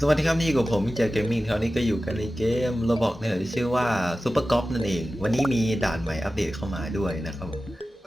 สวัสดีครับนี่กับผมมิเจอเกมมิ่งคราวนี้ก็อยู่กันในเกมเราบอกเนี่ยที่ชื่อว่าซูเปอร์กอล์ฟนั่นเอง วันนี้มีด่านใหม่อัปเดตเข้ามาด้วยนะครับ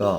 ก็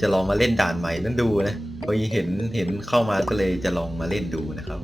จะลองมาเล่นด่านใหม่นั่นดูนะพอเห็นเห็นเข้ามาก็เลยจะลองมาเล่นดูนะครับ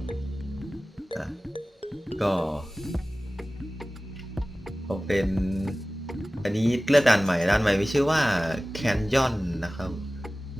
อะก็ก็เป็น อันนี้เลือกด่านใหม่ด่านใหม่ไมีชื่อว่าแคนยอนนะครับ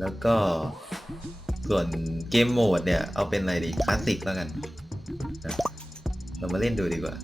แล้วก็ ส่วนเกมโหมดเนี่ย เอาเป็นอะไรดีคลาสสิกแล้วกันนะเรามาเล่นดูดีกว่า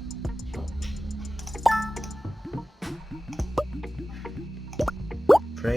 เพร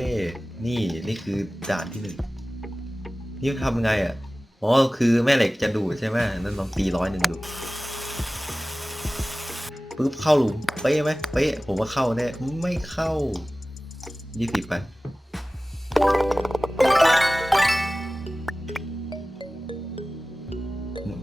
นี่นี่คือด่านที่หนึ่งนี่ทำไงอะ อ๋อ คือแม่เหล็กจะดูใช่ไหมนั่นลองตีร้อยหนึ่งดูปุ๊บเข้าหลุมเป๊ะไหมเป๊ะผมว่าเข้าแน่ไม่เข้ายี่สิบไป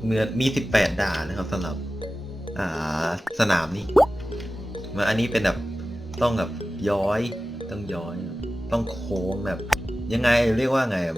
เมือมีสิบแปดด่านนะครับสำหรับ อ่าสนามนี้มาอันนี้เป็นแบบต้องแบบย้อยต้องย้อย ต้องโค้งแบบ ยังไงเรียกว่าไงอะ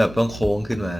แบบต้องโค้งขึ้นมา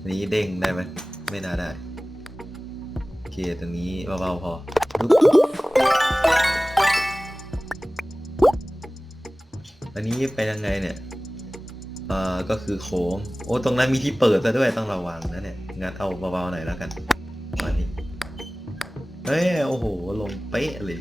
อันนี้เด้งได้ไหมไม่น่าได้โอเคตรงนี้เบาๆพออันนี้ไปยังไงเนี่ย อ่าก็คือโค้ง โอ้ ตรงนั้นมีที่เปิดซะด้วยต้องระวังนะเนี่ย งั้นเอาเบาๆหน่อยแล้วกันมานี้ เฮ้ย โอ้โห ลงเป๊ะเลย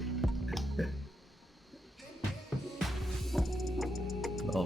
เรา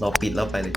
เราปิดแล้วไปเลย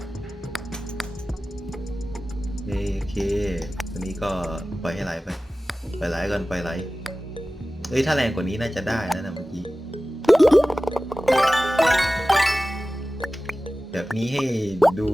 โอเค ตัวนี้ก็ปล่อยให้ไหลไป ปล่อยไหลก่อนปล่อยไหลเอ้ย ถ้าแรงกว่านี้น่าจะได้นะนะเมื่อกี้ นี้ให้ดู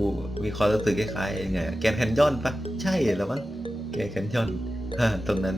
มีความรู้สึกคล้ายๆยังไงแกนแคนยอนปะใช่แล้วมั้งแกนแคนยอนตรงนั้น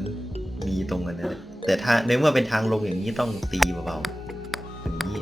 มีตรงนั้นนะแต่ถ้าในเมื่อเป็นทางลงอย่างนี้ต้องตีเบาๆอย่างนี้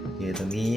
โอเคตรงนี้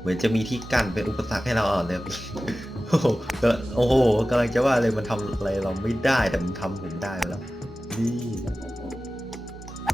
เหมือนจะมีที่กั้นเป็นอุปสรรคให้เราอ่อนเลยโอ้โหก็โอ้โหกำลังจะว่าเลยมันทำอะไรเราไม่ได้แต่มันทำผมได้แล้วนี่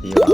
ดีวะ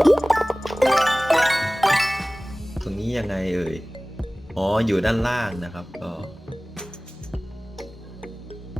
ตรงนี้ยังไงเอ่ย อ๋ออยู่ด้านล่างนะครับก็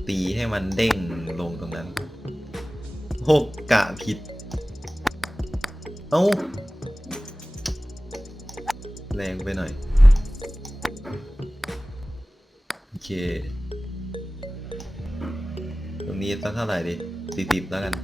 ตีให้มันเด้งลงตรงนั้นหกกะผิด เอ้าแรงไปหน่อย โอเค ตรงนี้สักเท่าไหร่ดิสี่สิบแล้วกัน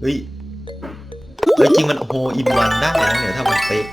เฮ้ยเฮ้ยจริงมันโฮอินวันได้นะเนี่ยถ้ามันเป๊ะ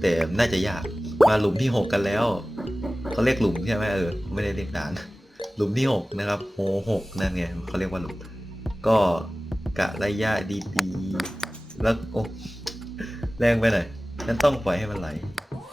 แต่น่าจะยาก มาหลุมที่หกกันแล้วเขาเรียกหลุมใช่ไหมเออไม่ได้เรียกด่าน หลุมที่หกนะครับโฮหกนั่นไงเขาเรียกว่าหลุม ก็กะระยะดีๆแล้วโอ้แรงไปหน่อยฉันต้องปล่อยให้มันไหล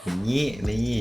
อย่างนี้นี่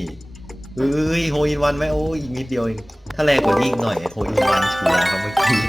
เอ้ยโฮอินวันไหมโอ้ยอีกนิดเดียวเองถ้าแรงกว่านี้อีกหน่อยโฮอินวันชัวร์ครับเมื่อกี้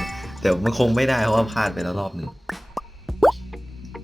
แต่มันคงไม่ได้เพราะว่าพลาดไปแล้วรอบหนึ่ง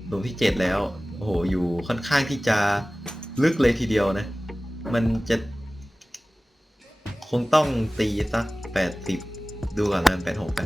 หลุมที่เจ็ดแล้วโอ้โหอยู่ค่อนข้างที่จะลึกเลยทีเดียวนะ มันจะ คงต้องตีสักแปดสิบดูก่อนแล้วแปดหกไป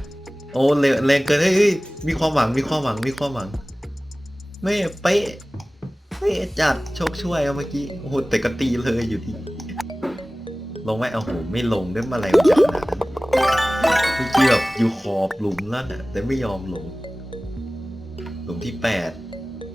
โอ้แรงแรงเกินเฮ้ยมีความหวังมีความหวังมีความหวัง ไม่เป๊ะเป๊ะจัดโชคช่วยเอาเมื่อกี้โอ้โหแต่ก็ตีเลยอยู่ที่ลงไหมโอ้โหไม่ลงด้วยมาอะไรมันจะขนาดนั้นเมื่อกี้แบบอยู่ขอบหลุมแล้วน่ะแต่ไม่ยอมลงหลุมที่แปด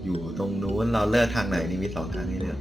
อยู่ตรงนู้นเราเลือกทางไหนนี่มีสองทางให้เลือก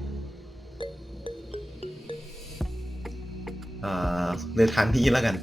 เลือกทางนี้แล้วกัน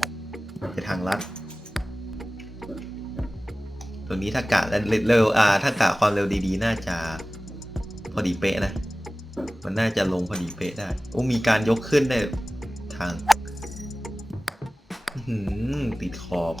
ไปทางลัด ตัวนี้ถ้ากะเร็วอ่าถ้ากะความเร็วดีๆ น่าจะพอดีเป๊ะนะ มันน่าจะลงพอดีเป๊ะได้ โอ้มีการยกขึ้นได้ทางติดขอบ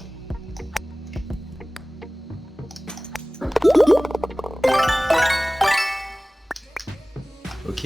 โอเค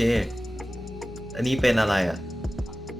อันนี้เป็นอะไรอะ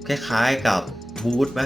คล้ายๆกับบูธไหม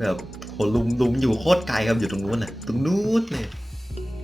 แบบโหลุมลุมอยู่โคตรไกลครับอยู่ตรงนู้นน่ะตรงนู้นเลย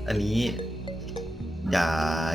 อันนี้อย่า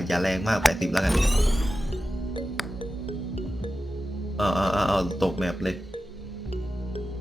อย่าแรงมากแปดสิบแล้วกันเอาเอาเอาเอาตกแมปเลย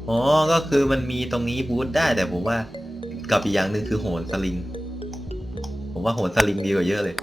อ๋อ ก็คือมันมีตรงนี้บูธได้แต่ผมว่ากับอีกอย่างหนึ่งคือโหนสลิง ผมว่าโหนสลิงดีกว่าเยอะเลย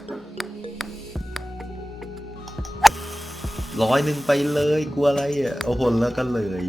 ร้อยหนึ่งไปเลยกลัวอะไรอะเอาหนแล้วก็เลย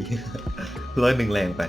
ร้อยหนึ่งแรงไป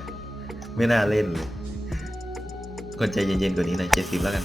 ไม่น่าเล่นเลยคนใจเย็นๆกว่านี้หน่อยเจ็ดสิบแล้วกัน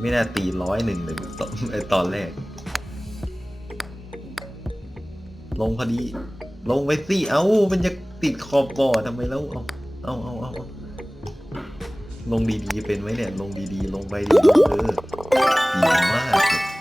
ไม่น่าตีร้อยหนึ่งหนึ่งตอนตอนแรก ลงพอดี ลงไปสิเอ้ามันจะติดขอบบ่อทำไมแล้วเอาเอาเอาเอาเอาลงดีๆเป็นไหมเนี่ย ลงดีๆ ลงไปดีเออดีมาก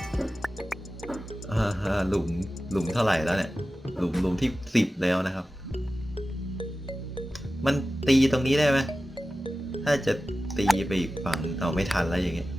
เลยอ่าหลุมหลุมเท่าไหร่แล้วเนี่ย หลุมหลุมที่สิบแล้วนะครับ มันตีตรงนี้ได้ไหมถ้าจะตีไปอีกฝั่งเอาไม่ทันแล้วอย่างเงี้ย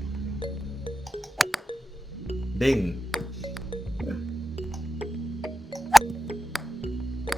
เด้ง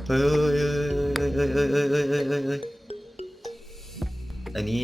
เฮ้ยเฮ้ยเฮ้ยเฮ้ยเฮ้ยเฮ้ยเฮ้ยเฮ้ยเฮ้ยอันนี้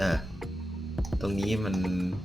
อะตรงนี้มัน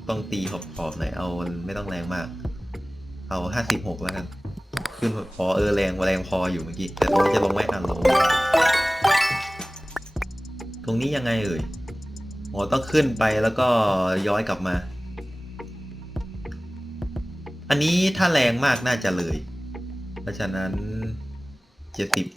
ต้องตีขอบๆหน่อยเอาไม่ต้องแรงมาก เอาห้าสิบหกแล้วกัน ขึ้นพอเออแรงแรงพออยู่เมื่อกี้ แต่ตรงนี้จะลงไหมอะลงตรงนี้ยังไงเอ่ยอ๋อต้องขึ้นไปแล้วก็ย้อยกลับมา อันนี้ถ้าแรงมากน่าจะเลย เพราะฉะนั้นเจ็ดสิบ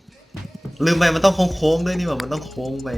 ลืมไปมันต้องโค้งๆด้วยนี่หว่ามันต้องโค้งไป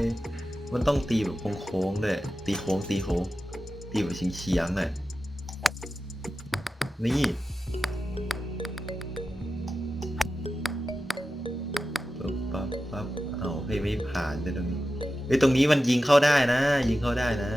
มันต้องตีแบบโค้งๆด้วยตีโค้งตีโค้งตีแบบเฉียงๆหน่อยนี่ ไม่ผ่านเลยตรงนี้เฮ้ยตรงนี้มันยิงเข้าได้นะ ยิงเข้าได้นะ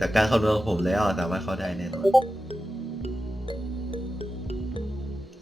จากการคำนวณของผมแล้วสามารถเข้าได้แน่นอน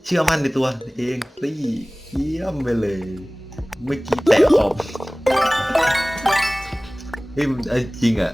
เชื่อมั่นในตัวเองสิเยี่ยมไปเลย เมื่อกี้แตะขอบเฮ้ยจริงอะ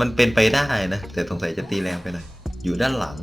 มันเป็นไปได้นะ แต่สงสัยจะตีแรงไปหน่อยอยู่ด้านหลัง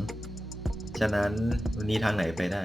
ฉะนั้นวันนี้ทางไหนไปได้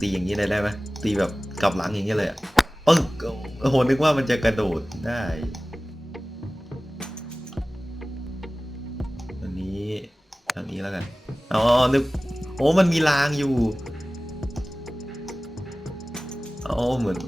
ตีอย่างนี้เลยได้ไหมตีแบบกลับหลังอย่างนี้เลยอะ ปึ๊กโอ้โหนึกว่ามันจะกระโดดได้อันนี้ทางนี้แล้วกันอ๋อนึกโอ้มันมีรางอยู่อ๋อเหมือน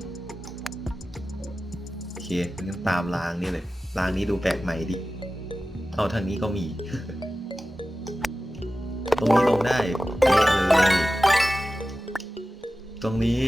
โอเคงั้นตามรางนี่เลยรางนี้ดูแปลกใหม่ดิเอาทางนี้ก็มี ตรงนี้ลงได้เป๊ะเลย ตรงนี้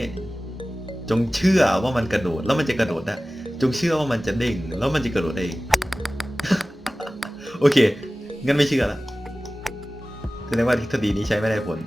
จงเชื่อว่ามันกระโดดแล้วมันจะกระโดดได้จงเชื่อว่ามันจะเด้งแล้วมันจะกระโดดเองโอเคงั้นไม่เชื่อละแสดงว่าทฤษฎีนี้ใช้ไม่ได้ผล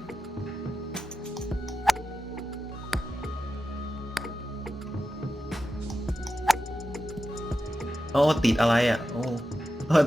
โอ้ติดอะไรอะโอ้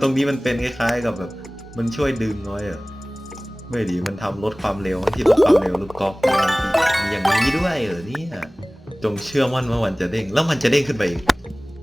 ตรงนี้มันเป็นคล้ายๆกับแบบ มันช่วยดึงน้อยอะไม่ดีมันทำลดความเร็วที่ลดความเร็วลูกกอล์ฟมีอย่างนี้ด้วยเหรอเนี่ย จงเชื่อมั่นว่ามันจะเด้ง แล้วมันจะเด้งขึ้นไปอีก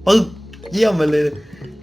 ปึ๊บเยี่ยมไปเลย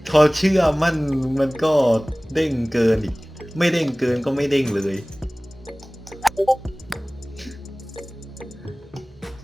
พอเชื่อมั่นมันก็เด้งเกินอีก ไม่เด้งเกินก็ไม่เด้งเลย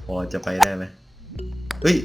พอจะไปได้ไหมเฮ้ย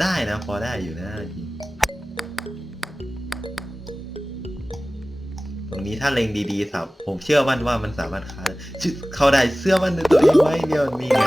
ได้นะ พอได้อยู่นะจริงตรงนี้ถ้าเล็งดีๆสับผมเชื่อมั่นว่ามันสามารถเข้าเข้าได้เชื่อมั่นในตัวเองไว้เดียวนี่ไง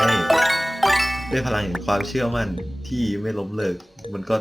ด้วยพลังแห่งความเชื่อมั่นที่ไม่ล้มเลิก มันก็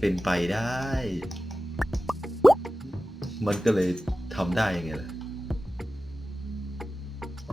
เป็นไปได้ มันก็เลยทำได้ยังไงล่ะ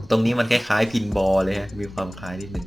ตรงนี้มันคล้ายๆพินบอลเลยฮะ มีความคล้ายนิดนึง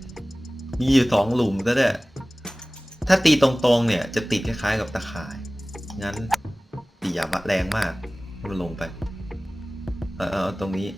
มีอยู่สองหลุมซะด้วยถ้าตีตรงๆเนี่ย จะติดคล้ายๆกับตะข่าย งั้นตีอย่าแรงมากมันลงไป เออเอาตรงนี้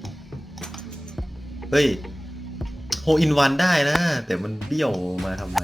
เฮ้ย โฮอินวันได้นะ แต่มันเบี้ยวมาทำไม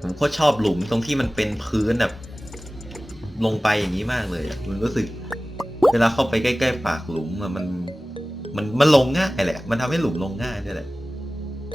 ผมโคตรชอบหลุมตรงที่มันเป็นพื้นแบบ ลงไปอย่างนี้มากเลยมันรู้สึก เวลาเข้าไปใกล้ๆปากหลุมอะมัน มันมันลงง่ายแหละ มันทำให้หลุมลงง่ายด้วยแหละ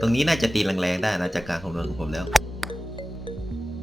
ตรงนี้น่าจะตีแรงๆได้นะจากการคำนวณของผมแล้ว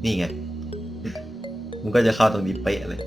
นี่ไง มันก็จะเข้าตรงนี้เป๊ะเลย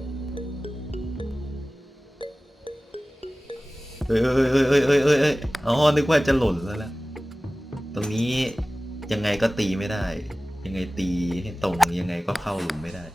เอ้ยเอ้ยเอ้ยเอ้ยเอ้ยเอ้ยอ๋อนึกว่าจะหล่นแล้วล่ะตรงนี้ยังไงก็ตีไม่ได้ ยังไงตีให้ตรงยังไงก็เข้าหลุมไม่ได้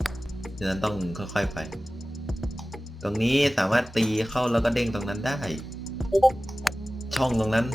ฉะนั้นต้องค่อยๆไป ตรงนี้สามารถตีเข้าแล้วก็เด้งตรงนั้นได้ ช่องตรงนั้น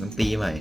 มันตีใหม่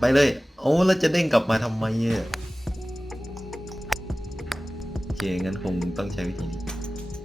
ไปเลย โอ้แล้วจะเด้งกลับมาทำไมเนี่ย เคงั้นคงต้องใช้วิธีนี้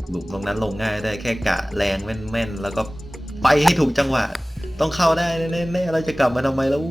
หลุมตรงนั้นลงง่ายได้แค่กะแรงแม่นๆแล้วก็ไปให้ถูกจังหวะ ต้องเข้าได้แน่ๆเราจะกลับมาทำไมแล้ว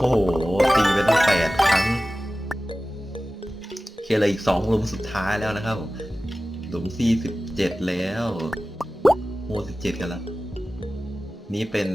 โอ้โห ตีไปตั้งแปดครั้งโอเคเลยอีกสองหลุมสุดท้ายแล้วนะครับผมหลุมสี่สิบเจ็ดแล้วโอ้สิบเจ็ดกันแล้ว นี่เป็น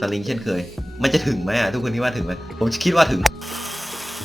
สลิงเช่นเคย มันจะถึงไหมอะทุกคนคิดว่าถึงไหมผมคิดว่าถึง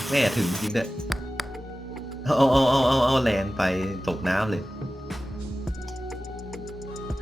แม่ถึงจริงด้วย เอาเอาเอาเอาเอาเอาแรงไปตกน้ำเลย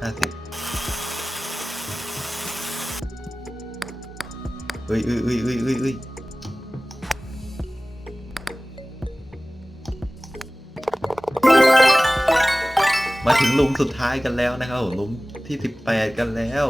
ห้าสิบเอ้ยเอ้ยเอ้ยเอ้ยเอ้ยเอ้ยมาถึงลุมสุดท้ายกันแล้วนะครับผมลุมที่สิบแปดกันแล้ว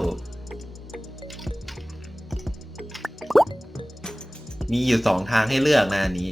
มีอยู่สองทางให้เลือกนะอันนี้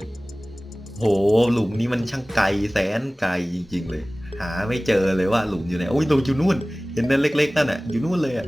โหหลุมนี้มันช่างไกลแสนไกลจริง ๆ เลย หาไม่เจอเลยว่าหลุมอยู่ไหนโอ้ยหลุมอยู่นู่น เห็นนั่นเล็ก ๆ นั่นอะอยู่นู่นเลยอะ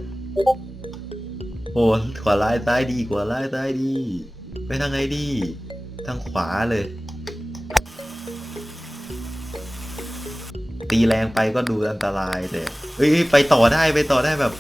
โอ้ขวาร้ายซ้ายดีขวาร้ายซ้ายดีไปทางไหนดีทางขวาเลย ตีแรงไปก็ดูอันตรายแต่เอ้ยไปต่อได้ไปต่อได้แบบ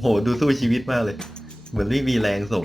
โหดูสู้ชีวิตมากเลย เหมือนไม่มีแรงส่ง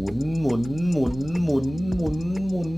มุนหมุนหมุนหมุนหมุนหมุน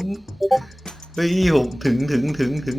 เฮ้ยผมถึงถึงถึงถึง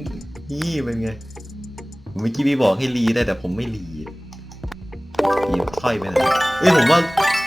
นี่เป็นไงเมื่อกี้พี่บอกให้รีได้แต่ผมไม่รีรีค่อยไปหน่อยเอ้ยผมว่า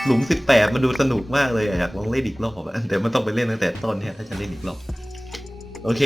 หลุมสิบแปดมันดูสนุกมากเลยอยากลองเล่นอีกรอบแต่มันต้องไปเล่นตั้งแต่ต้นเนี่ยถ้าจะเล่นอีกรอบโอเค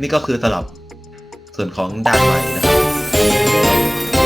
นี่ก็คือสลับส่วนของด่านใหม่นะครับ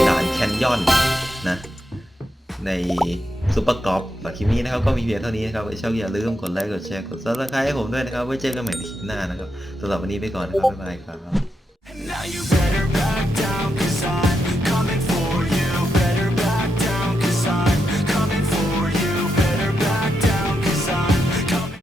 ด่านแคนยอนนะ ในซูเปอร์กอล์ฟสำหรับคลิปนี้นะครับก็มีเพียงเท่านี้นะครับชอบอย่าลืมกดไลค์กดแชร์กดซับสไครต์ให้ผมด้วยนะครับ ไว้เจอกันใหม่ในคลิปหน้านะครับสำหรับวันนี้ไปก่อนนะครับบ๊ายบายครับ